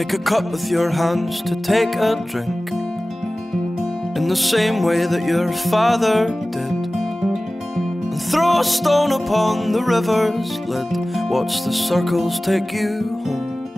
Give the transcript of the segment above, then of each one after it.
Make a cup with your hands to take a drink In the same way that your father did. And throw a stone upon the river's lid. Watch the circles take you home.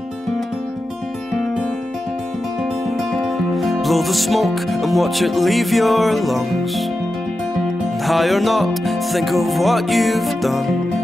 Blow the smoke and watch it leave your lungs. And high or not, think of what you've done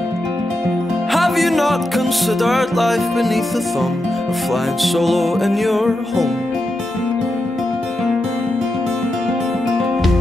not considered life beneath the thumb of flying solo in your home?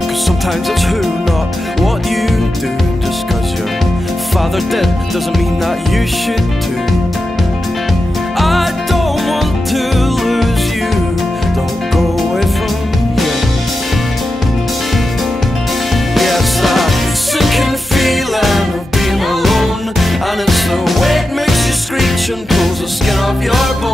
Cause sometimes it's who, not what you do Just cause your father did Doesn't mean that you should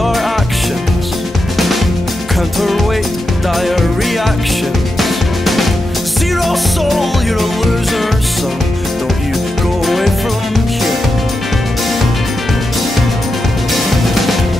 your actions? Counterweight dire reactions. Zero soul, you're a loser, son. Don't you go away from here.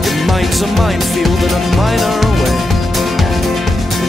Your mind's a minefield in a minor way.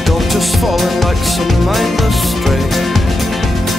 Don't just fall in like some mindless stray.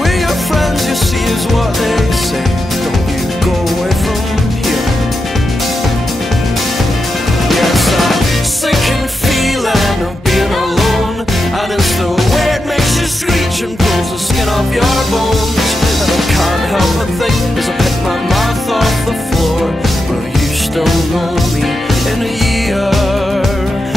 We're friends, you see, is what they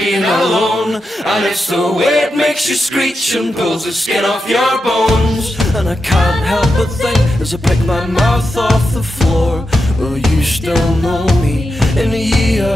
being alone. And it's the way it makes you screech and pulls the skin off your bones. And I can't help but think as I pick my mouth off the floor, will you still know me in a year?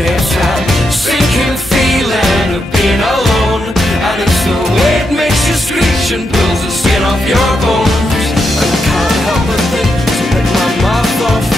Yes, I'm sinking feeling of being alone. And it's the way it makes you screech and pulls the skin off your bones. And I can't help but think as I pick my mouth off